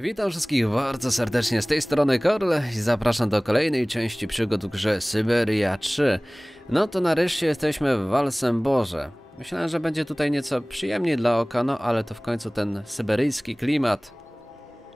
Witam wszystkich bardzo serdecznie z tej strony Korle i zapraszam do kolejnej części przygód w grze Syberia 3. No to nareszcie jesteśmy w Walsemborze. Myślałem, że będzie tutaj nieco przyjemniej dla oka, no ale to w końcu ten syberyjski klimat.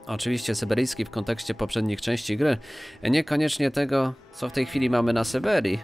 Oczywiście syberyjski w kontekście poprzednich części gry, niekoniecznie tego, co w tej chwili mamy na Syberii.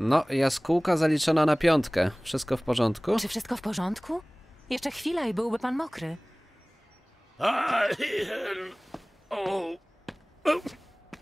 No, jaskółka zaliczona na piątkę. Wszystko w porządku? Czy wszystko w porządku? Jeszcze chwila i byłby pan mokry.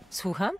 Słucham?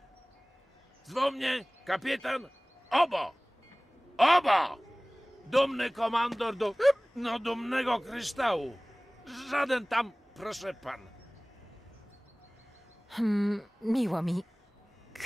zwał mnie kapitan Obo. Obo! Dumny komandor do no dumnego kryształu. Żaden tam, proszę pan. Hmm, miło mi,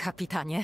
kapitanie.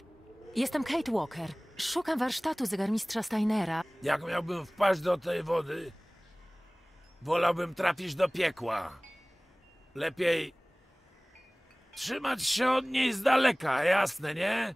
Jestem Kate Walker. Szukam warsztatu zegarmistrza Steinera. Jak miałbym wpaść do tej wody, wolałbym trafić do piekła. Lepiej trzymać się od niej z daleka, jasne, nie?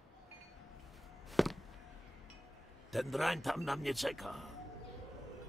Ten drań tam na mnie czeka.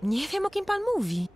Nie wiem, o kim pan mówi.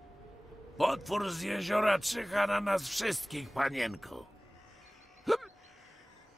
Potwór z jeziora czyha na nas wszystkich, panienko.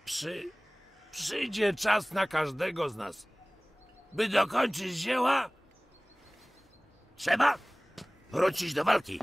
Przy... Przyjdzie czas na każdego z nas. By dokończyć dzieła, trzeba wrócić do walki.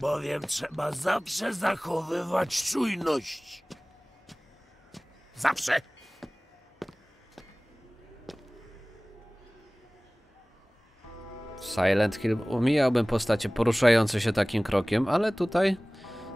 Bowiem trzeba zawsze zachowywać czujność. Zawsze. Silent Hill umijałbym postacie poruszające się takim krokiem, ale tutaj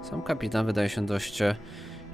sam kapitan wydaje się dość e,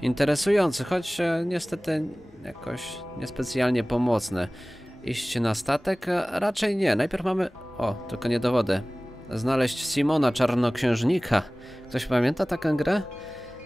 interesujący, choć e, niestety jakoś niespecjalnie pomocny. Iść na statek? Raczej nie. Najpierw mamy... O, tylko nie dowody. Znaleźć Simona Czarnoksiężnika. Ktoś pamięta taką grę?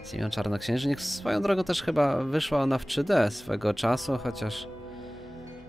Simon Czarnoksiężnik swoją drogą też chyba wyszła ona w 3D swego czasu, chociaż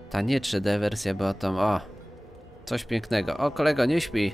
ta nie 3D wersja była tam... O, Coś pięknego. O, kolego, nie śpi.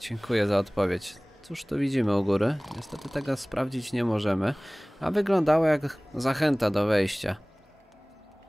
Dziękuję za odpowiedź. Cóż tu widzimy u góry? Niestety tego sprawdzić nie możemy. A wyglądało jak zachęta do wejścia.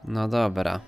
No dobra.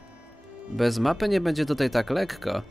Bez mapy nie będzie tutaj tak lekko.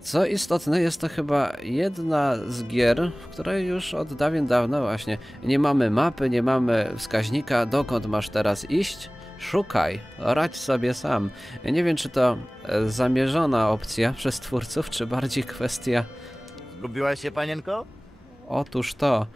Co istotne, jest to chyba jedna z gier, w której już od dawien dawna właśnie nie mamy mapy, nie mamy wskaźnika, dokąd masz teraz iść. Szukaj, radź sobie sam. Nie wiem, czy to e, zamierzona opcja przez twórców, czy bardziej kwestia Zgubiłaś się, panienko? Otóż to,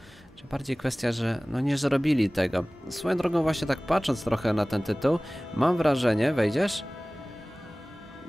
czy bardziej kwestia, że no nie zrobili tego. Swoją drogą właśnie tak patrząc trochę na ten tytuł, mam wrażenie, wejdziesz?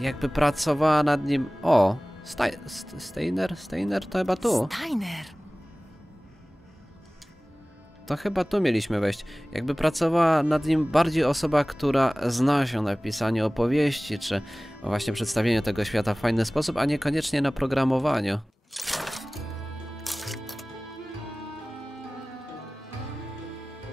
Jakby pracowała nad nim... O! Staj... Steiner? Steiner to chyba tu. Steiner. To chyba tu mieliśmy wejść. Jakby pracowała nad nim bardziej osoba, która zna się na pisaniu opowieści, czy właśnie przedstawieniu tego świata w fajny sposób, a niekoniecznie na programowaniu.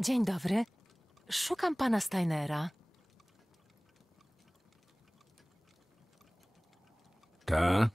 Dzień dobry. Szukam pana Steinera. Ta?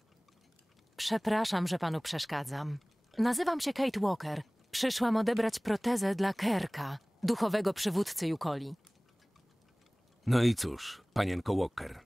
Przepraszam, że panu przeszkadzam. Nazywam się Kate Walker. Przyszłam odebrać protezę dla Kerka, duchowego przywódcy Jukoli. No i cóż, panienko Walker.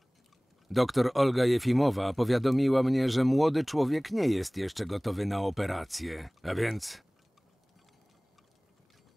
Doktor Olga Jefimowa powiadomiła mnie, że młody człowiek nie jest jeszcze gotowy na operację. A więc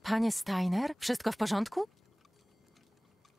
Panie Steiner, wszystko w porządku?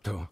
to.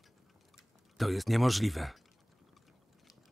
to jest niemożliwe.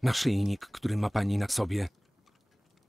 Naszyjnik, który ma pani na sobie.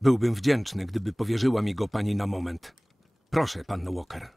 Byłbym wdzięczny, gdyby powierzyła mi go pani na moment. Proszę, panno Walker.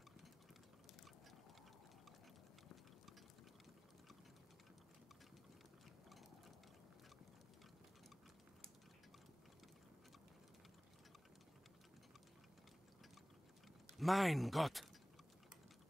Mein Gott!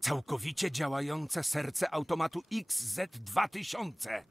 Całkowicie działające serce automatu XZ2000.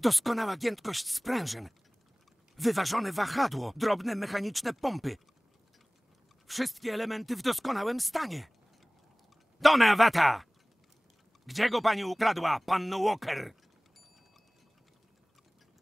Doskonała giętkość sprężyn. Wyważone wahadło, drobne mechaniczne pompy. Wszystkie elementy w doskonałym stanie. Dona Wata! Gdzie go pani ukradła, panno Walker?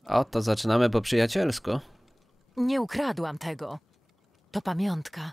O, to zaczynamy po przyjacielsku. Nie ukradłam tego. To pamiątka.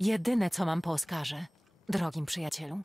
Jedyne, co mam po Oskarze, drogim przyjacielu.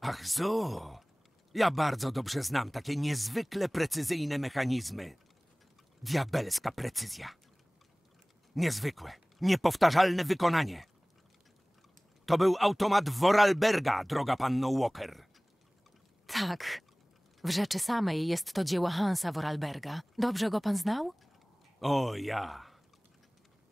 Ach zo! Ja bardzo dobrze znam takie niezwykle precyzyjne mechanizmy. Diabelska precyzja. Niezwykłe, niepowtarzalne wykonanie. To był automat Vorarlberga, droga panno Walker. Tak. W rzeczy samej jest to dzieło Hansa Vorarlberga. Dobrze go pan znał? O ja.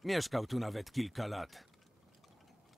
Mieszkał tu nawet kilka lat.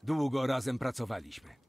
Długo razem pracowaliśmy.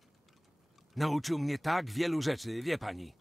Nauczył mnie tak wielu rzeczy, wie pani.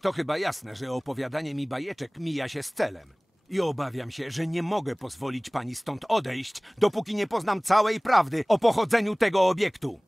To chyba jasne, że opowiadanie mi bajeczek mija się z celem. I obawiam się, że nie mogę pozwolić pani stąd odejść, dopóki nie poznam całej prawdy o pochodzeniu tego obiektu.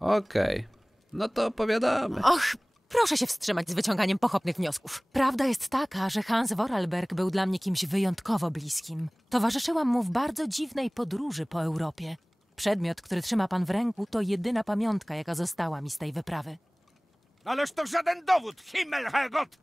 Okej. No to opowiadamy. Och, proszę się wstrzymać z wyciąganiem pochopnych wniosków. Prawda jest taka, że Hans Vorarlberg był dla mnie kimś wyjątkowo bliskim. Towarzyszyłam mu w bardzo dziwnej podróży po Europie. Przedmiot, który trzyma pan w ręku, to jedyna pamiątka, jaka została mi z tej wyprawy. Ależ to żaden dowód, Himmelherrgott!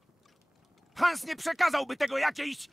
Hans nie przekazałby tego jakiejś...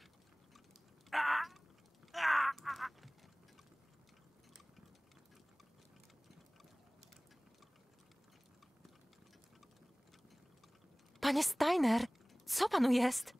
Panie Steiner, co panu jest?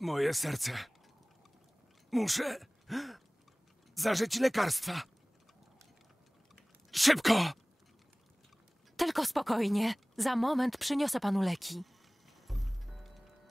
Moje serce. Muszę zażyć lekarstwa. Szybko! Tylko spokojnie. Za moment przyniosę panu leki.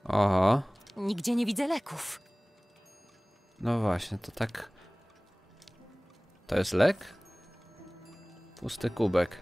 Oho. Nigdzie nie widzę leków. No właśnie, to tak. To jest lek? Pusty kubek.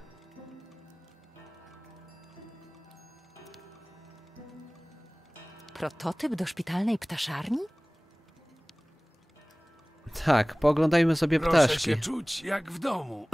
Prototyp do szpitalnej ptaszarni? Tak, pooglądajmy sobie Proszę ptaszki. się czuć jak w domu.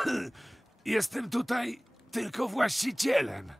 Jestem tutaj tylko właścicielem.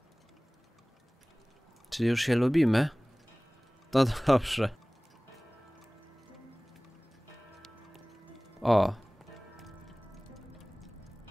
Czy już się lubimy? No dobrze. O.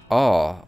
O.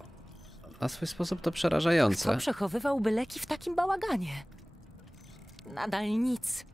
Na swój sposób to Kto przerażające. przechowywałby leki w takim bałaganie? Nadal nic.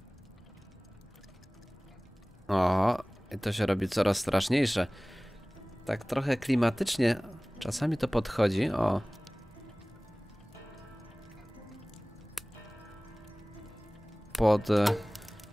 O, i to się robi coraz straszniejsze. Tak trochę klimatycznie czasami to podchodzi. O. Pod e,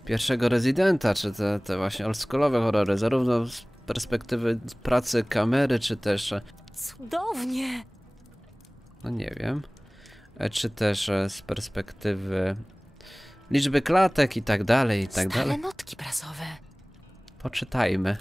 pierwszego rezydenta, czy te, te właśnie oldschoolowe horrory, zarówno z perspektywy pracy kamery, czy też, e, Cudownie! no nie wiem, e, czy też e, z perspektywy liczby klatek i tak dalej, i tak Stare dalej. notki prasowe. Poczytajmy.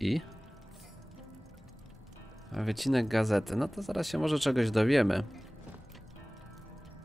I? A Wycinek gazety. No to zaraz się może czegoś dowiemy.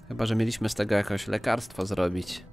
Chyba, że mieliśmy z tego jakoś lekarstwo zrobić.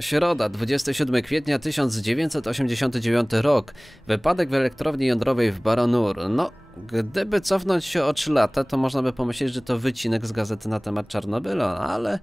Środa, 27 kwietnia 1989 rok. Wypadek w elektrowni jądrowej w Baronur. No, gdyby cofnąć się o 3 lata, to można by pomyśleć, że to wycinek z gazety na temat Czarnobyla, ale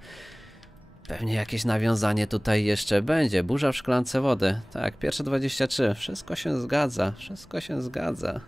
Pewnie jakieś nawiązanie tutaj jeszcze będzie. Burza w szklance wody. Tak, pierwsze 23. Wszystko się zgadza. Wszystko się zgadza.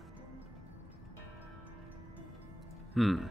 Hmm.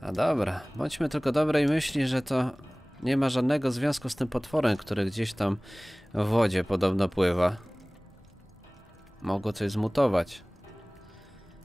A dobra, bądźmy tylko dobrej myśli, że to nie ma żadnego związku z tym potworem, który gdzieś tam w wodzie podobno pływa. Mogło coś zmutować.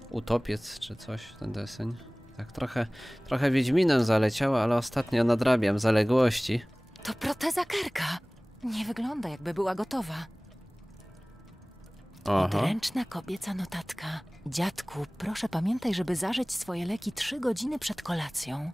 Utopiec czy coś, ten deseń. Tak trochę, trochę Wiedźminem zaleciało, ale ostatnio nadrabiam zaległości. To proteza Kerka. Nie wygląda, jakby była gotowa. Aha. Odręczna kobieca notatka. Dziadku, proszę pamiętaj, żeby zażyć swoje leki trzy godziny przed kolacją.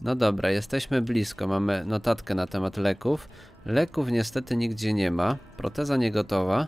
No dobra, jesteśmy blisko. Mamy notatkę na temat leków. Leków niestety nigdzie nie ma. Proteza nie gotowa.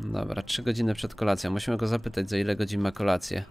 Dobra, 3 godziny przed kolacją. Musimy go zapytać, za ile godzin ma kolację.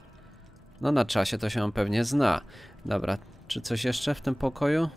No na czasie to się on pewnie zna. Dobra, czy coś jeszcze w tym pokoju?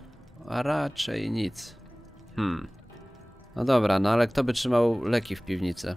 A raczej nic. Hmm. No dobra, no ale kto by trzymał leki w piwnicy?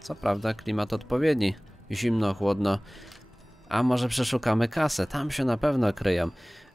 Co prawda, klimat odpowiedni. Zimno, chłodno. A może przeszukamy kasę? Tam się na pewno kryją.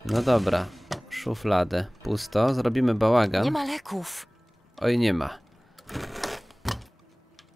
No dobra. Szufladę. Pusto. Zrobimy bałagan. Nie ma leków. Oj, nie ma.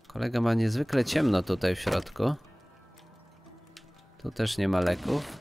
Kolega ma niezwykle ciemno tutaj w środku. Tu też nie ma leków.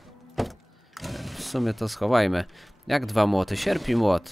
W sumie to schowajmy. Jak dwa młoty? Sierp i młot.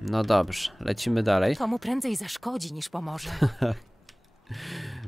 No dobrze, lecimy dalej. To mu prędzej zaszkodzi niż pomoże.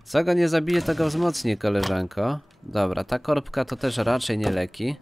Co go nie zabije, to go wzmocni, koleżanko. Dobra, ta korbka to też raczej nie leki.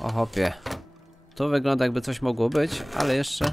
O hopie. Tu wygląda jakby coś mogło być, ale jeszcze...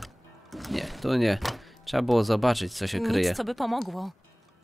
Nie, tu nie. Trzeba było zobaczyć, co się kryje. Nic, co by pomogło.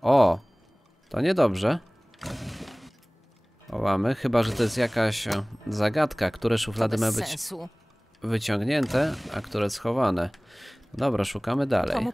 O! To niedobrze. O, mamy. Chyba, że to jest jakaś e, zagadka, które szuflady mają być sensu. wyciągnięte, a które schowane. Dobra, szukamy dalej.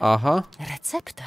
Aha, Recepta.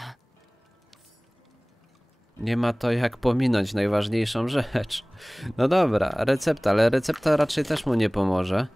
Nie ma to jak pominąć najważniejszą rzecz. No dobra, recepta, ale recepta raczej też mu nie pomoże.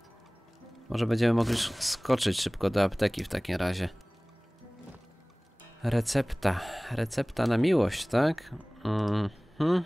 Może będziemy mogli skoczyć szybko do apteki w takim razie. Recepta. Recepta na miłość, tak? Mhm.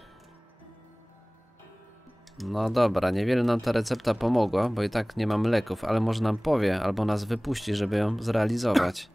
No dobra, niewiele nam ta recepta pomogła, bo i tak nie mam leków, ale może nam powie, albo nas wypuści, żeby ją zrealizować.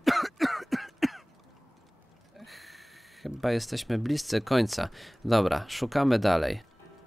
Chyba jesteśmy bliscy końca. Dobra, szukamy dalej.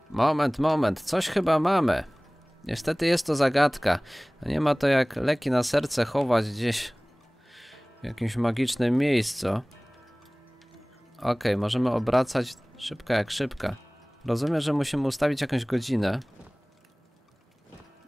Moment, moment, coś chyba mamy. Niestety jest to zagadka. Nie ma to jak leki na serce chować gdzieś w jakimś magicznym miejscu. Okej, możemy obracać szybka jak szybka. Rozumiem, że musimy ustawić jakąś godzinę.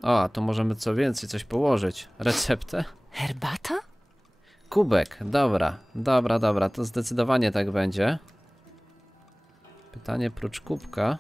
O, a tu możemy co więcej, coś położyć. Receptę? Herbata? Kubek, dobra, dobra, dobra, to zdecydowanie tak będzie. Pytanie prócz kubka.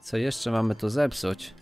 Co jeszcze mamy tu zepsuć?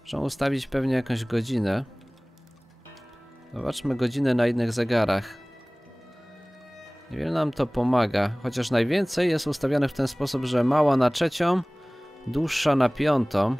Muszę ustawić pewnie jakąś godzinę. Zobaczmy godzinę na innych zegarach. Niewiele nam to pomaga, chociaż najwięcej jest ustawiane w ten sposób, że mała na trzecią, dłuższa na piątą.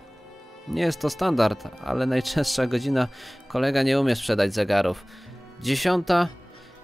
Nie jest to standard, ale najczęstsza godzina Kolega nie umie sprzedać zegarów. Dziesiąta,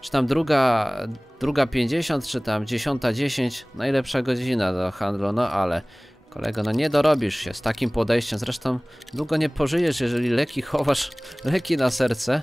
czy tam druga, druga 50, czy tam dziesiąta 10, najlepsza godzina do handlu, no ale kolego, no nie dorobisz się z takim podejściem, zresztą długo nie pożyjesz, jeżeli leki chowasz, leki na serce,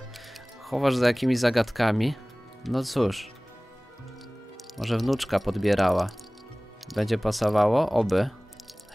chowasz za jakimiś zagadkami. No cóż, może wnuczka podbierała. Będzie pasowało? Oby.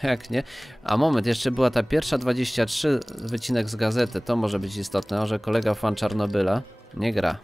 Jak nie? A moment, jeszcze była ta pierwsza 23 wycinek z gazety. To może być istotne. Może kolega fan Czarnobyla nie gra.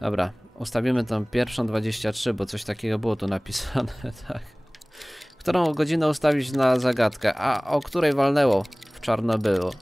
Dobra, ustawimy tą pierwszą 23, bo coś takiego było tu napisane, tak. Którą godzinę ustawić na zagadkę? A o której walnęło w Czarnobylu?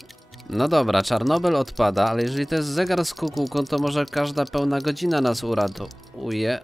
No dobra, Czarnobyl odpada, ale jeżeli to jest zegar z kukułką, to może każda pełna godzina nas uratuje.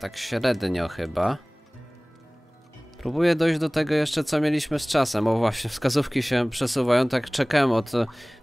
Tak średnio chyba. Próbuję dojść do tego jeszcze, co mieliśmy z czasem. O właśnie, wskazówki się przesuwają. Tak czekałem od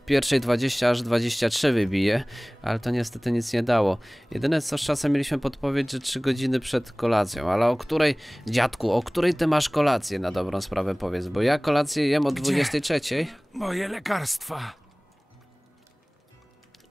pierwszej 20 aż 23 wybije, ale to niestety nic nie dało. Jedyne co z czasem mieliśmy podpowiedź, że 3 godziny przed kolacją. Ale o której, dziadku, o której ty masz kolację na dobrą sprawę powiedz, bo ja kolację jem o Gdzie? 23. Moje lekarstwa.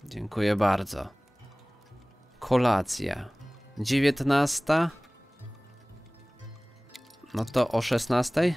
Dziękuję bardzo. Kolacja. 19. No to o 16.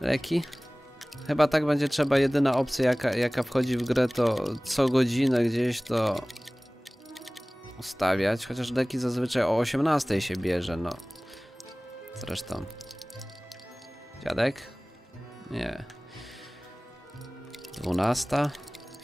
Leki. Chyba tak będzie trzeba. Jedyna opcja, jaka, jaka wchodzi w grę, to co godzinę gdzieś to ustawiać. Chociaż leki zazwyczaj o 18 się bierze, no. Zresztą. Dziadek? Nie. 12.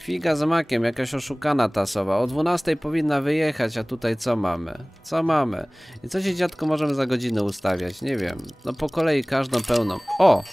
Figa z makiem, jakaś oszukana tasowa. O 12 powinna wyjechać, a tutaj co mamy? Co mamy? I co się dziadku możemy za godzinę ustawiać? Nie wiem. No po kolei każdą pełną. O!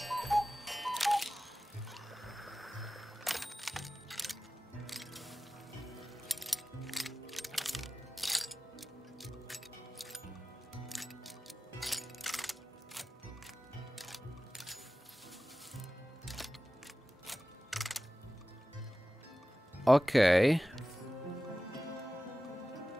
Okej.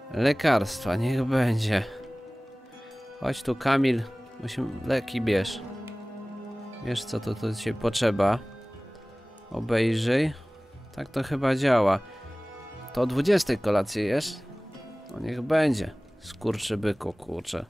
Okay. Lekarstwa, niech będzie. Chodź tu Kamil, musimy leki bierz. Wiesz co to, to się potrzeba. Obejrzyj. Tak to chyba działa. To o 20 kolację jesz? No niech będzie. Skurczy byku, kurczę.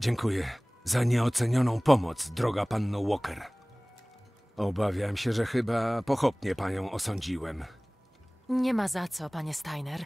Dziękuję za nieocenioną pomoc, droga panno Walker. Obawiam się, że chyba pochopnie panią osądziłem. Nie ma za co, panie Steiner.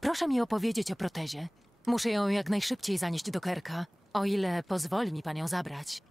Proszę mi opowiedzieć o protezie. Muszę ją jak najszybciej zanieść do Kerka, o ile pozwoli mi pan ją zabrać.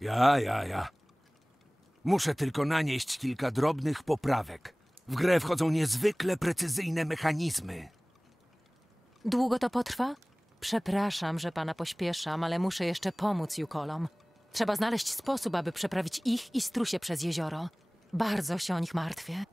Ja, ja, ja. Muszę tylko nanieść kilka drobnych poprawek. W grę wchodzą niezwykle precyzyjne mechanizmy. Długo to potrwa? Przepraszam, że pana pośpieszam, ale muszę jeszcze pomóc Jukolom. Trzeba znaleźć sposób, aby przeprawić ich i strusie przez jezioro. Bardzo się o nich martwię.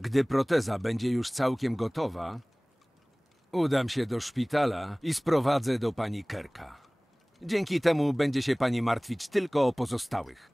Gdy proteza będzie już całkiem gotowa, udam się do szpitala i sprowadzę do pani Kerka. Dzięki temu będzie się pani martwić tylko o pozostałych.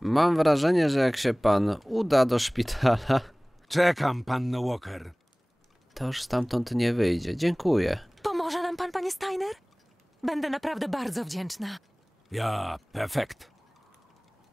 Mam wrażenie, że jak się pan uda do szpitala, Czekam, panno Walker. to już stamtąd nie wyjdzie. Dziękuję. Pomoże nam pan, panie Steiner? Będę naprawdę bardzo wdzięczna. Ja, perfekt.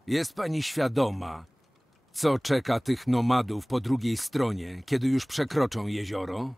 Jest pani świadoma, co czeka tych nomadów po drugiej stronie, kiedy już przekroczą jezioro?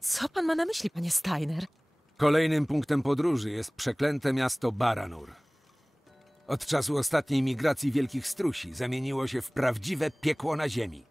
Co pan ma na myśli, panie Steiner? Kolejnym punktem podróży jest przeklęte miasto Baranur. Od czasu ostatniej migracji wielkich strusi zamieniło się w prawdziwe piekło na ziemi.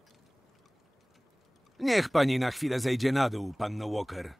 Niech pani na chwilę zejdzie na dół, panno Walker.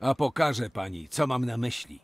A pokażę pani, co mam na myśli.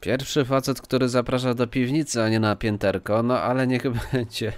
Pierwszy facet, który zaprasza do piwnicy, a nie na pięterko, no ale niech będzie.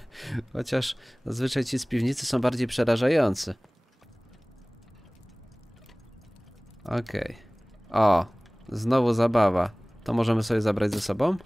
Chociaż zazwyczaj ci z piwnicy są bardziej przerażający. Okej. O, znowu zabawa. To możemy sobie zabrać ze sobą?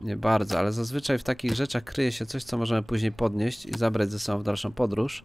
Nie bardzo, ale zazwyczaj w takich rzeczach kryje się coś, co możemy później podnieść i zabrać ze sobą w dalszą podróż.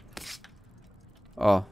O,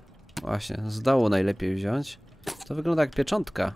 właśnie, z dołu najlepiej wziąć. To wygląda jak pieczątka.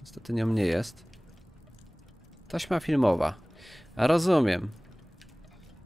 Niestety nią nie jest. Taśma filmowa. A rozumiem.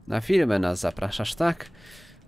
Na filmy nas zapraszasz, tak?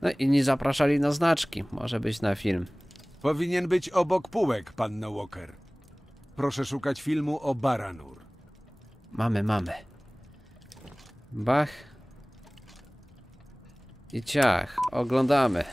No inni zapraszali na znaczki. Może być na film. Powinien być obok półek, panno Walker. Proszę szukać filmu o Baranur. Mamy, mamy. Bach. I ciach. Oglądamy.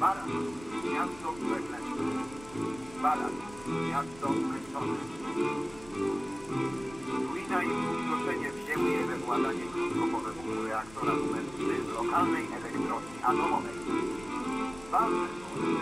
Baran, miasto przeklęte. Baran, miasto ukończone. Ruina i pustoszenie wzięły je we władanie krótkopowego reaktora numer 3 z lokalnej elektrowni atomowej. Ważne,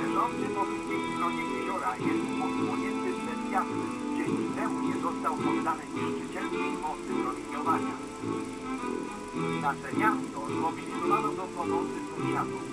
leżący po drugiej stronie jeziora jest odsłonięty przez jasny. Dzięki temu nie został poddany niszczycielskiej mocy promieniowania. Nasze miasto zmobilizowano do pomocy sąsiadom.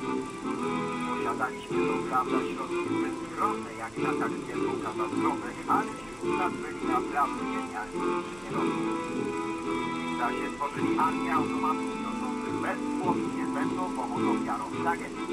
Posiadaliśmy to prawda środki zbyt skromne jak na tak wielką katastrofę, ale wśród nas byli naprawdę genialni inżynierowie. Da się stworzyli armię automatów wiążących bezpłodnie będą pomogą ofiarom tragedii.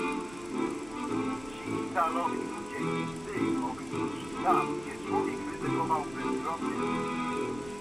Ci stalowi ludzie nigdy mogli iść tam, gdzie człowiek ryzykował bezbronny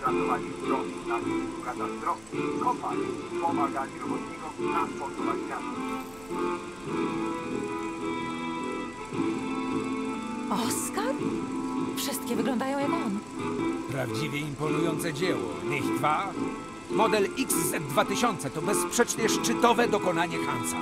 Pracowali w drogi na miejscu katastrofy, kopali, pomagali robotnikom transportować miasto. Oskar? Wszystkie wyglądają jak on. Prawdziwie imponujące dzieło. Niech dwa. Model XZ2000 to bezsprzecznie szczytowe dokonanie Hansa.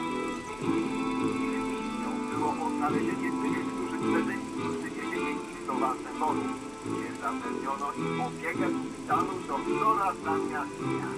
Misją było odnalezienie tych, którzy przeżyli przywiezienie ich do Vandenborgu, gdzie zapewniono im opiekę w szpitalu doktora zamiast dnia.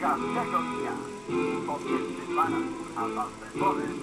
Każdego dnia pomiędzy Baranur a Vandenborem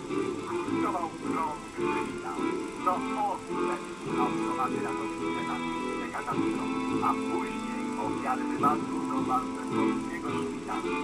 kursował krąg kryształ. To on zlecił automaty ratownicze na miejsce katastrofy, a później ofiary wypadku do Vandenborskiego szpitala.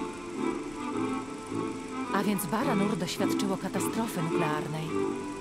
A więc Baranur doświadczyło katastrofy nuklearnej.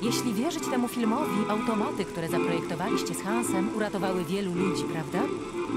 Jeśli wierzyć temu filmowi, automaty, które zaprojektowaliście z Hansem, uratowały wielu ludzi, prawda?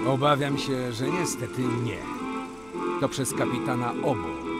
Obawiam się, że niestety nie. To przez kapitana Obo, który...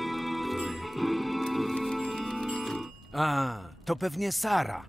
A, to pewnie Sara.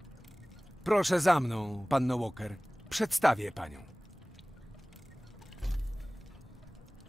Proszę za mną, panno Walker. Przedstawię panią.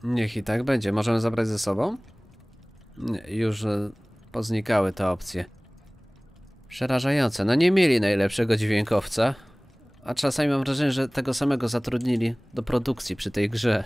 Niech i tak będzie. Możemy zabrać ze sobą? Nie, już e, poznikały te opcje. Przerażające. No nie mieli najlepszego dźwiękowca. A czasami mam wrażenie, że tego samego zatrudnili do produkcji przy tej grze.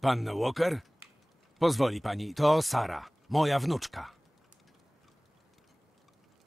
Panna Walker? Pozwoli pani, to Sara, moja wnuczka.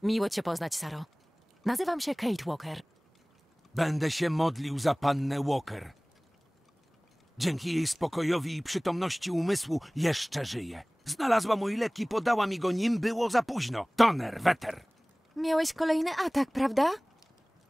Miło cię poznać, Saro. Nazywam się Kate Walker. Będę się modlił za pannę Walker. Dzięki jej spokojowi i przytomności umysłu jeszcze żyje. Znalazła mój lek i podała mi go, nim było za późno. Toner, weter. Miałeś kolejny atak, prawda?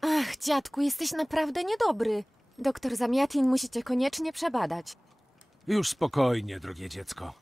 Ach, dziadku, jesteś naprawdę niedobry. Doktor Zamiatin musi cię koniecznie przebadać. Już spokojnie, drogie dziecko.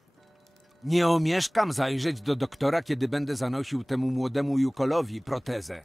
Nie omieszkam zajrzeć do doktora, kiedy będę zanosił temu młodemu Jukolowi protezę.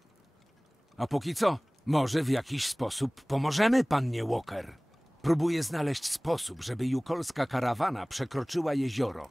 A póki co, może w jakiś sposób pomożemy pannie Walker. Próbuję znaleźć sposób, żeby jukolska karawana przekroczyła jezioro.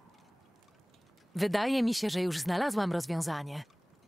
Wydaje mi się, że już znalazłam rozwiązanie.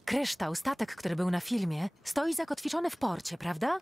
Kryształ, statek, który był na filmie, stoi zakotwiczony w porcie, prawda?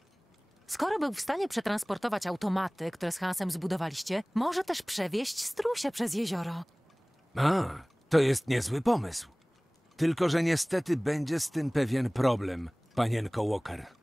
Skoro był w stanie przetransportować automaty, które z Hansem zbudowaliście, może też przewieźć strusie przez jezioro. A, to jest niezły pomysł. Tylko, że niestety będzie z tym pewien problem, panienko Walker.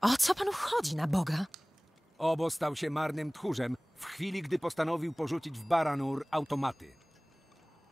O co panu chodzi na Boga? Obo stał się marnym tchórzem w chwili, gdy postanowił porzucić w Baranur automaty.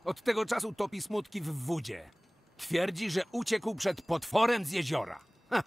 Od tego czasu topi smutki w wódzie. Twierdzi, że uciekł przed potworem z jeziora. Ha!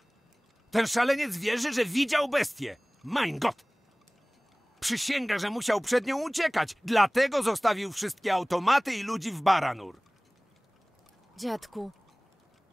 Ten szaleniec wierzy, że widział bestię. Mein Gott! Przysięga, że musiał przed nią uciekać, dlatego zostawił wszystkie automaty i ludzi w Baranur. Dziadku,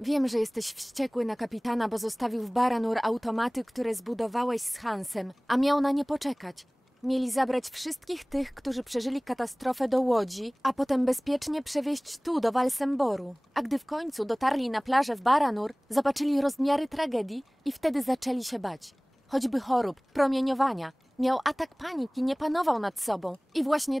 wiem, że jesteś wściekły na kapitana, bo zostawił w Baranur automaty, które zbudowałeś z Hansem, a miał na nie poczekać. Mieli zabrać wszystkich tych, którzy przeżyli katastrofę do łodzi, a potem bezpiecznie przewieźć tu, do Walsemboru. A gdy w końcu dotarli na plażę w Baranur, zobaczyli rozmiary tragedii i wtedy zaczęli się bać. Choćby chorób, promieniowania. Miał atak paniki, nie panował nad sobą i właśnie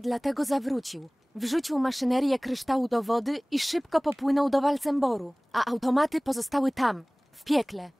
dlatego zawrócił. Wrzucił maszynerię kryształu do wody i szybko popłynął do Walsemboru, a automaty pozostały tam, w piekle.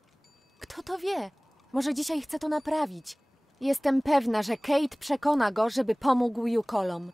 Kto to wie? Może dzisiaj chce to naprawić. Jestem pewna, że Kate przekona go, żeby pomógł Jukolom.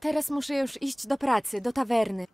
Teraz muszę już iść do pracy, do tawerny.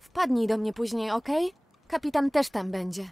Wpadnij do mnie później, okej? Kapitan też tam będzie.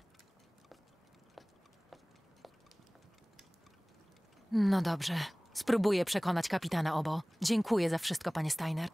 No dobrze. Spróbuję przekonać kapitana Obo. Dziękuję za wszystko, panie Steiner.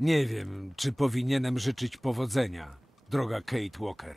Nie wiem, czy powinienem życzyć powodzenia, droga Kate Walker.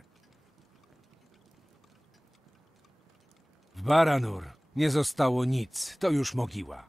W Baranur nie zostało nic, to już mogiła.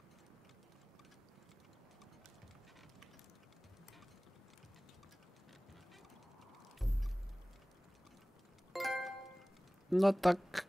No tak,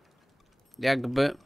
jakby.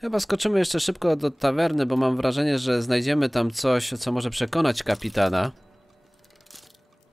Chyba skoczymy jeszcze szybko do tawerny, bo mam wrażenie, że znajdziemy tam coś, co może przekonać kapitana.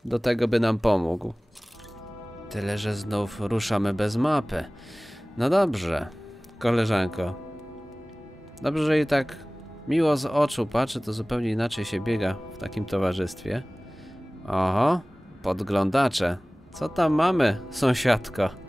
Do tego by nam pomógł. Tyle, że znów ruszamy bez mapy. No dobrze, koleżanko. Dobrze, że i tak miło z oczu patrzy, to zupełnie inaczej się biega w takim towarzystwie. Oho, podglądacze. Co tam mamy, sąsiadko?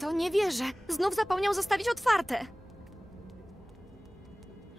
To, nie wierzę. Znów zapomniał zostawić otwarte.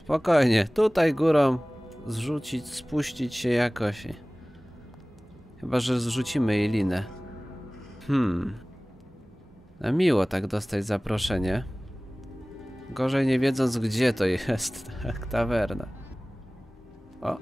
Spokojnie, tutaj górą zrzucić, spuścić się jakoś. Chyba, że zrzucimy jej linę. Hmm. A miło tak dostać zaproszenie. Gorzej nie wiedząc gdzie to jest, tak, tawerna. O.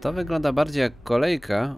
To wygląda bardziej jak kolejka.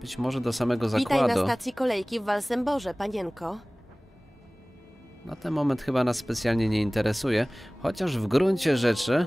Być może do samego Witaj zakładu. na stacji kolejki w Walsemborze, panienko. Na ten moment chyba nas specjalnie nie interesuje, chociaż w gruncie rzeczy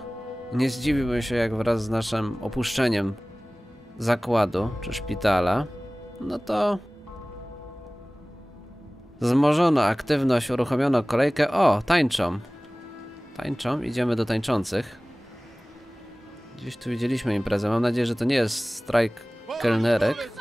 nie zdziwiłbym się, jak wraz z naszym opuszczeniem zakładu czy szpitala, no to wzmożono aktywność, uruchomiono kolejkę. O, tańczą. Tańczą, idziemy do tańczących. Gdzieś tu widzieliśmy imprezę. Mam nadzieję, że to nie jest strajk kelnerek.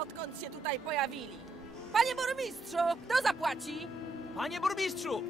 Odkąd się tutaj pojawili. Panie burmistrzu, kto zapłaci? Panie burmistrzu!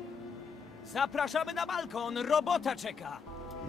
Zapraszamy na balkon, robota czeka!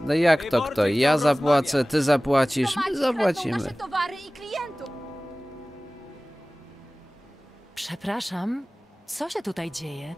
No jak to kto? Ja zapłacę, ty zapłacisz, my zapłacimy. towary i klientów. Przepraszam, co się tutaj dzieje?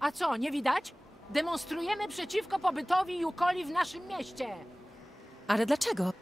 A co, nie widać? Demonstrujemy przeciwko pobytowi Jukoli w naszym mieście. Ale dlaczego?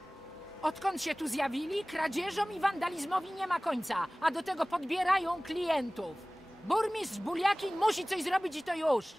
Odkąd się tu zjawili, kradzieżom i wandalizmowi nie ma końca, a do tego podbierają klientów. Burmistrz Buliakin musi coś zrobić i to już.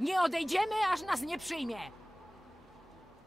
Nie odejdziemy, aż nas nie przyjmie.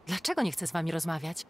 Dlaczego nie chce z wami rozmawiać?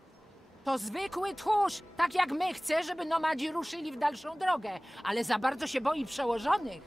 To zwykły tchórz, tak jak my chce, żeby nomadzi ruszyli w dalszą drogę, ale za bardzo się boi przełożonych.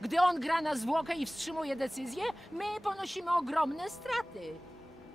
Gdy on gra na zwłokę i wstrzymuje decyzję, my ponosimy ogromne straty.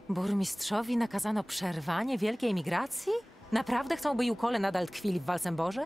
Burmistrzowi nakazano przerwanie wielkiej migracji? Naprawdę chcą, by Jukole nadal tkwili w Walsemborze?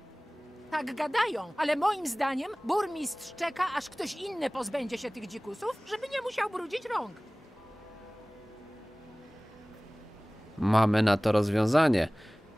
Tak gadają, ale moim zdaniem burmistrz czeka, aż ktoś inny pozbędzie się tych dzikusów, żeby nie musiał brudzić rąk. Mamy na to rozwiązanie.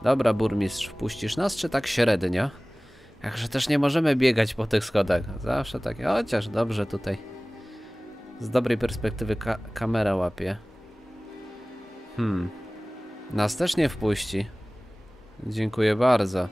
Dobra, burmistrz, wpuścisz nas, czy tak średnio? Jakże też nie możemy biegać po tych schodach. Zawsze takie, chociaż dobrze tutaj. Z dobrej perspektywy ka kamera łapie. Hmm. Nas też nie wpuści. Dziękuję bardzo.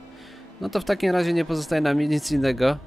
No to w takim razie nie pozostaje nam nic innego,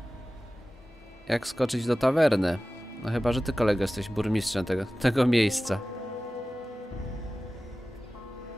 jak skoczyć do tawerny. No chyba, że ty kolego jesteś burmistrzem tego, tego miejsca.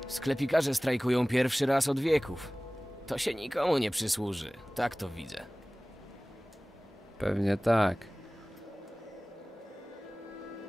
Sklepikarze strajkują pierwszy raz od wieków. To się nikomu nie przysłuży. Tak to widzę. Pewnie tak.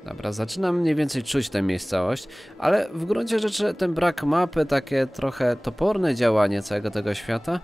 Dobra, zaczynam mniej więcej czuć tę miejscowość, ale w gruncie rzeczy ten brak mapy, takie trochę toporne działanie całego tego świata,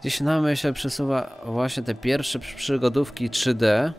gdzieś na myśl przesuwa właśnie te pierwsze przy- przygodówki 3D,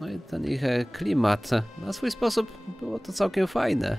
no i ten ich e, klimat. Na swój sposób było to całkiem fajne.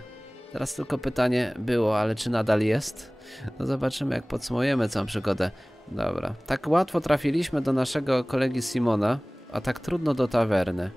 Teraz tylko pytanie było, ale czy nadal jest? No zobaczymy jak podsumujemy całą przygodę. Dobra, tak łatwo trafiliśmy do naszego kolegi Simona, a tak trudno do tawerny.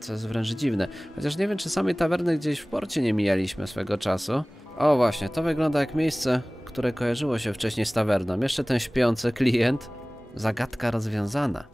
Co jest wręcz dziwne. Chociaż nie wiem, czy samej tawerny gdzieś w porcie nie mijaliśmy swego czasu. O właśnie, to wygląda jak miejsce, które kojarzyło się wcześniej z tawerną. Jeszcze ten śpiący klient. Zagadka rozwiązana.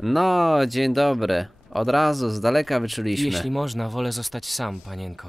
No, dzień dobry. Od razu, z daleka wyczuliśmy. Jeśli można, wolę zostać sam, panienko.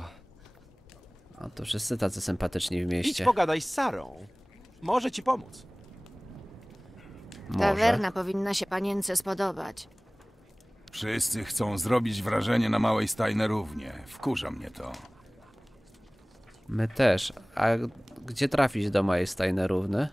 O, to wszyscy tacy sympatyczni w Idź mieście. pogadaj z Sarą. Może ci pomóc. Może. Tawerna powinna się panience spodobać. Wszyscy chcą zrobić wrażenie na małej stajne równie. Wkurza mnie to. My też. A gdzie trafić do mojej stajny równy?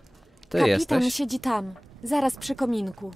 Ty Kapitan jesteś? siedzi tam, zaraz przy kominku.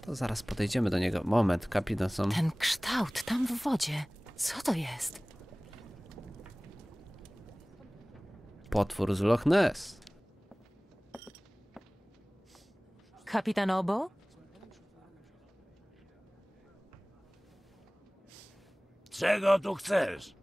To zaraz podejdziemy do niego. Moment, kapitan są. Ten kształt tam w wodzie. Co to jest? Potwór z Loch Ness. Kapitan Obo? Czego tu chcesz?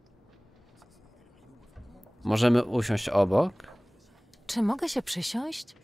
Możemy usiąść obok? Czy mogę się przysiąść?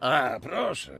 A, proszę.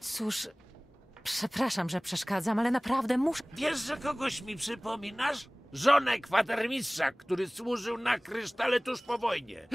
Cóż, przepraszam, że przeszkadzam, ale naprawdę muszę. Wiesz, że kogoś mi przypominasz? Żonę kwatermistrza, który służył na krysztale tuż po wojnie.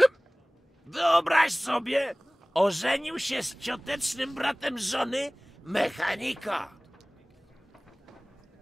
Wyobraź sobie, ożenił się z ciotecznym bratem żony mechanika.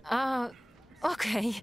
A, okej.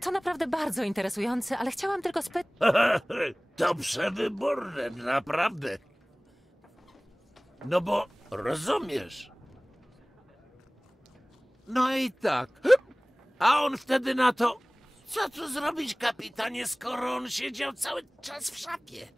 To naprawdę bardzo interesujące, ale chciałam tylko spytać. To przewyborne, naprawdę. No bo rozumiesz. No i tak. A on wtedy na to. Co tu zrobić, kapitanie, skoro on siedział cały czas w szafie?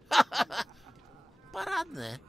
Paradne.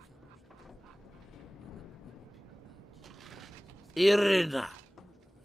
Iryna.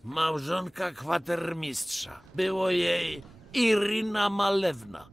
Małżonka kwatermistrza. Było jej Iryna Malewna.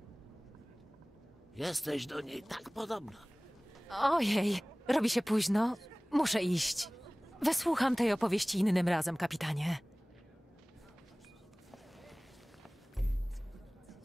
Jesteś do niej tak podobna. Ojej, robi się późno. Muszę iść. Wysłucham tej opowieści innym razem, kapitanie.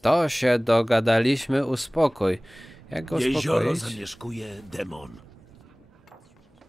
To się dogadaliśmy, uspokój. Jak go Jezioro uspokoić? zamieszkuje demon.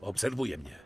Obserwuje mnie.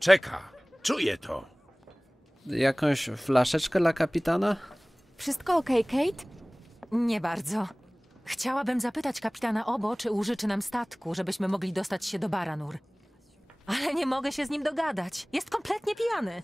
Czeka. Czuję to. Jakąś flaszeczkę dla kapitana? Wszystko okej, Kate? Nie bardzo. Chciałabym zapytać kapitana Obo, czy użyczy nam statku, żebyśmy mogli dostać się do Baranur. Ale nie mogę się z nim dogadać. Jest kompletnie pijany.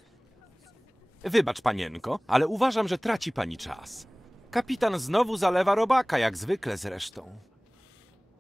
Wybacz, panienko, ale uważam, że traci pani czas. Kapitan znowu zalewa robaka, jak zwykle zresztą.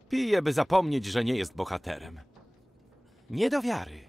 Pije, by zapomnieć, że nie jest bohaterem. Nie do wiary,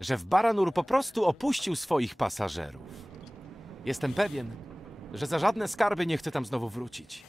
że w Baranur po prostu opuścił swoich pasażerów. Jestem pewien, że za żadne skarby nie chcę tam znowu wrócić.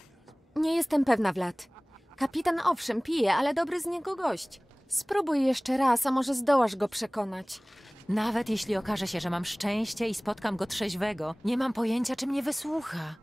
Nie jestem pewna, Vlad. Kapitan owszem pije, ale dobry z niego gość. Spróbuj jeszcze raz, a może zdołasz go przekonać. Nawet jeśli okaże się, że mam szczęście i spotkam go trzeźwego, nie mam pojęcia, czy mnie wysłucha.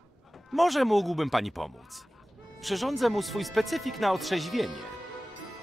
Może mógłbym pani pomóc. Przyrządzę mu swój specyfik na otrzeźwienie.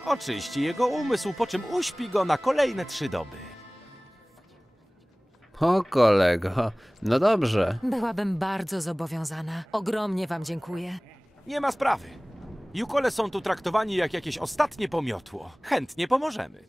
Oczyści jego umysł, po czym uśpi go na kolejne trzy doby. O kolego, no dobrze. Byłabym bardzo zobowiązana. Ogromnie wam dziękuję. Nie ma sprawy. Jukole są tu traktowani jak jakieś ostatnie pomiotło. Chętnie pomożemy.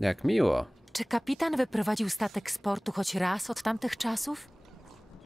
Jak miło. Czy kapitan wyprowadził statek z portu choć raz od tamtych czasów?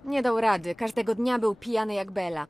Nie dał rady, każdego dnia był pijany jak Bela.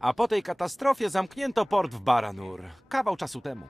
A po tej katastrofie zamknięto port w Baranur. Kawał czasu temu.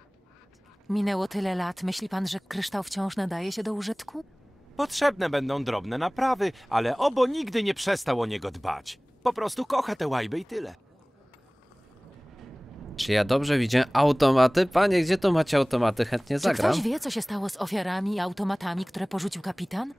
Minęło tyle lat. Myśli pan, że kryształ wciąż nadaje się do użytku? Potrzebne będą drobne naprawy, ale Obo nigdy nie przestał o niego dbać. Po prostu kocha te łajby i tyle. Czy ja dobrze widziałem automaty? Panie, gdzie tu macie automaty? Chętnie Czy zagram. ktoś wie, co się stało z ofiarami i automatami, które porzucił kapitan?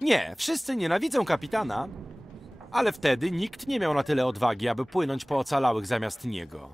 Nie, wszyscy nienawidzą kapitana, ale wtedy nikt nie miał na tyle odwagi, aby płynąć po ocalałych zamiast niego.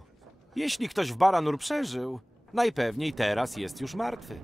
Jeśli ktoś w Baranur przeżył, najpewniej teraz jest już martwy.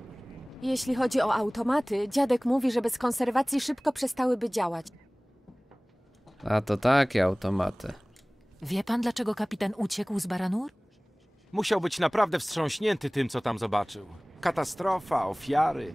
Jeśli chodzi o automaty, dziadek mówi, że bez konserwacji szybko przestałyby działać. A to takie automaty. Wie pan, dlaczego kapitan uciekł z Baranur? Musiał być naprawdę wstrząśnięty tym, co tam zobaczył. Katastrofa, ofiary,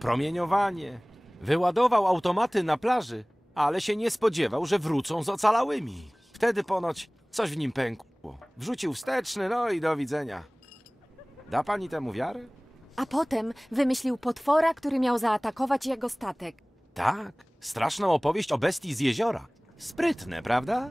promieniowanie. Wyładował automaty na plaży, ale się nie spodziewał, że wrócą z ocalałymi. Wtedy ponoć coś w nim pękło. Wrzucił wsteczny, no i do widzenia. Da pani temu wiarę? A potem wymyślił potwora, który miał zaatakować jego statek. Tak, straszną opowieść o bestii z jeziora. Sprytne, prawda?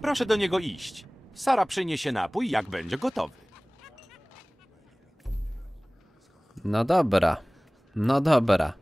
Proszę do niego iść. Sara przyniesie napój, jak będzie gotowy. No dobra. No dobra.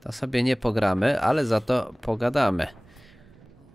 To sobie nie pogramy, ale za to pogadamy.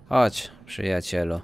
Chodź, przyjacielu.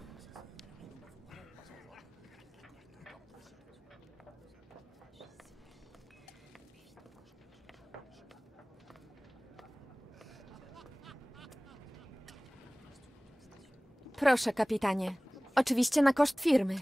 Proszę, kapitanie. Oczywiście na koszt firmy.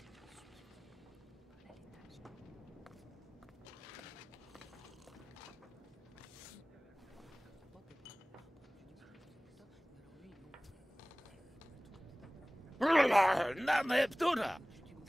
Na Neptuna!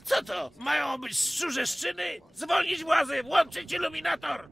Co to? Mają być szczurzeszczyny? Zwolnić włazy, włączyć iluminator!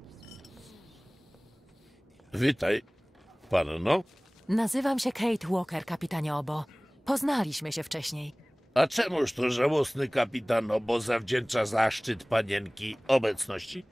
Witaj, panno. Nazywam się Kate Walker, kapitanie Obo. Poznaliśmy się wcześniej. A czemuż to żałosny kapitan Obo zawdzięcza zaszczyt panienki obecności?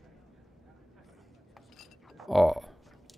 O.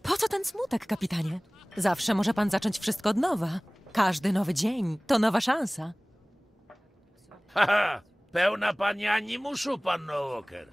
Po co ten smutek, kapitanie? Zawsze może pan zacząć wszystko od nowa. Każdy nowy dzień to nowa szansa. Haha, pełna pani animuszu, panno Walker.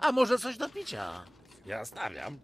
A może coś do picia? Ja stawiam.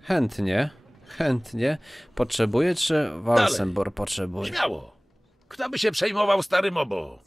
Chętnie. Chętnie. Potrzebuje czy Walsenbor potrzebuje? Śmiało. Kto by się przejmował starym Obo?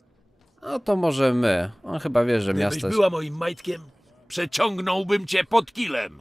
No to może my. On chyba wie, że Gdybyś miasto... była moim majtkiem, przeciągnąłbym cię pod kilem.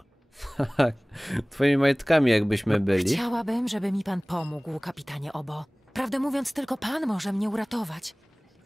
Twoimi majtkami jakbyśmy byli. Chciałabym, żeby mi pan pomógł, kapitanie Obo. Prawdę mówiąc, tylko pan może mnie uratować.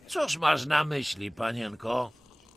Cóż masz na myśli, panienko?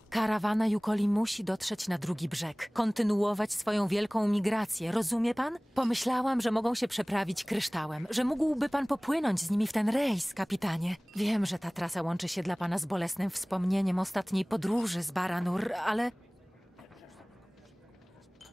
Karawana Jukoli musi dotrzeć na drugi brzeg, kontynuować swoją wielką migrację, rozumie pan? Pomyślałam, że mogą się przeprawić kryształem, że mógłby pan popłynąć z nimi w ten rejs, kapitanie. Wiem, że ta trasa łączy się dla pana z bolesnym wspomnieniem ostatniej podróży z Baranur, ale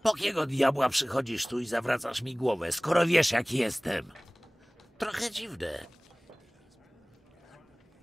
Po kiego diabła przychodzisz tu i zawracasz mi głowę, skoro wiesz jak jestem? Trochę dziwne.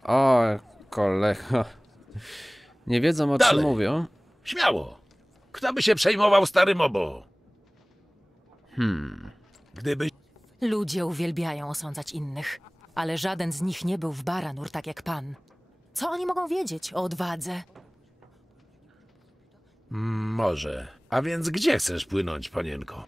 O, kolego. Nie wiedzą o czym Dalej. mówią. Śmiało. Kto by się przejmował starym Obo? Hmm. Gdyby ludzie uwielbiają osądzać innych. Ale żaden z nich nie był w Baranur tak jak pan. Co oni mogą wiedzieć o odwadze? Może. A więc gdzie chcesz płynąć, panienko?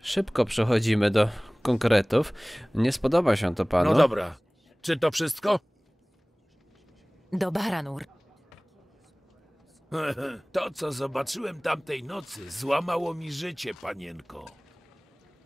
Szybko przechodzimy do konkretów. Nie spodoba się to panu. No dobra. Czy to wszystko? Do Baranur. To, co zobaczyłem tamtej nocy, złamało mi życie, panienko.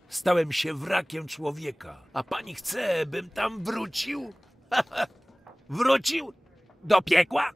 Stałem się wrakiem człowieka, a pani chce, bym tam wrócił? wrócił? Do piekła?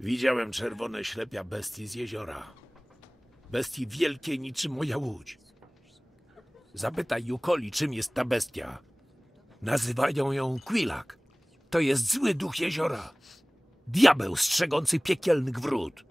Widziałem czerwone ślepia bestii z jeziora. Bestii wielkie niczym moja łódź. Zapytaj Jukoli, czym jest ta bestia. Nazywają ją Quilak. To jest zły duch jeziora. Diabeł strzegący piekielnych wrót.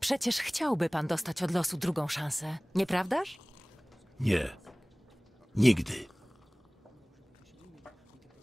Przecież chciałby pan dostać od losu drugą szansę, nieprawdaż? Nie. Nigdy.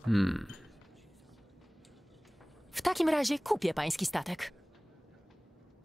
Hmm. W takim razie kupię pański statek.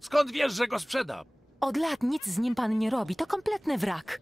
Skąd wiesz, że go sprzedam? Od lat nic z nim pan nie robi, to kompletny wrak.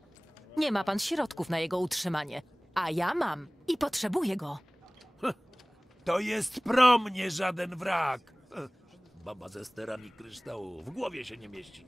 Nie ma pan środków na jego utrzymanie, a ja mam i potrzebuję go. To jest prom, nie żaden wrak. Baba ze sterami kryształu. W głowie się nie mieści.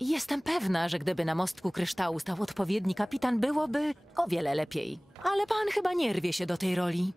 Jestem pewna, że gdyby na mostku kryształu stał odpowiedni kapitan, byłoby o wiele lepiej. Ale pan chyba nie rwie się do tej roli.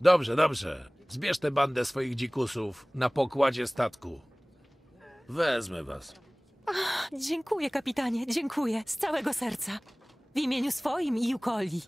Dobrze, dobrze. Zbierz tę bandę swoich dzikusów na pokładzie statku. Wezmę was. Dziękuję, kapitanie, dziękuję. Z całego serca. W imieniu swoim i Jukoli.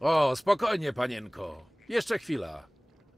O, spokojnie, panienko. Jeszcze chwila.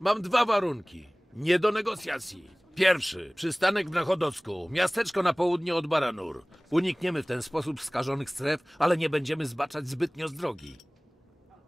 Mam dwa warunki. Nie do negocjacji. Pierwszy, przystanek w Nachodocku, miasteczko na południe od Baranur. Unikniemy w ten sposób skażonych stref, ale nie będziemy zbaczać zbytnio z drogi.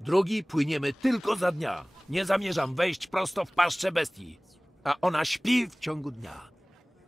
Drugi, płyniemy tylko za dnia. Nie zamierzam wejść prosto w paszczę bestii. A ona śpi w ciągu dnia.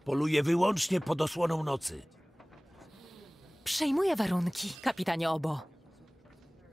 Poluje wyłącznie pod osłoną nocy. Przejmuję warunki, kapitanie Obo.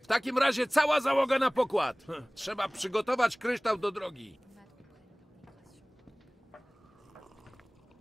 W takim razie cała załoga na pokład. Hm, Trzeba przygotować kryształ do drogi.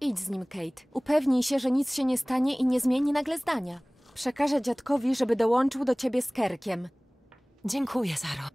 Idź z nim, Kate. Upewnij się, że nic się nie stanie i nie zmieni nagle zdania. Przekażę dziadkowi, żeby dołączył do ciebie z Kerkiem. Dziękuję, Zaro.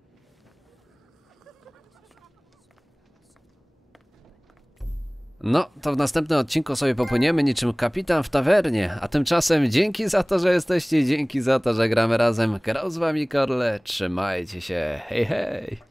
No, to w następnym odcinku sobie popłyniemy niczym kapitan w tawernie. A tymczasem dzięki za to, że jesteście, dzięki za to, że gramy razem. Grał z wami Korle, trzymajcie się, hej hej!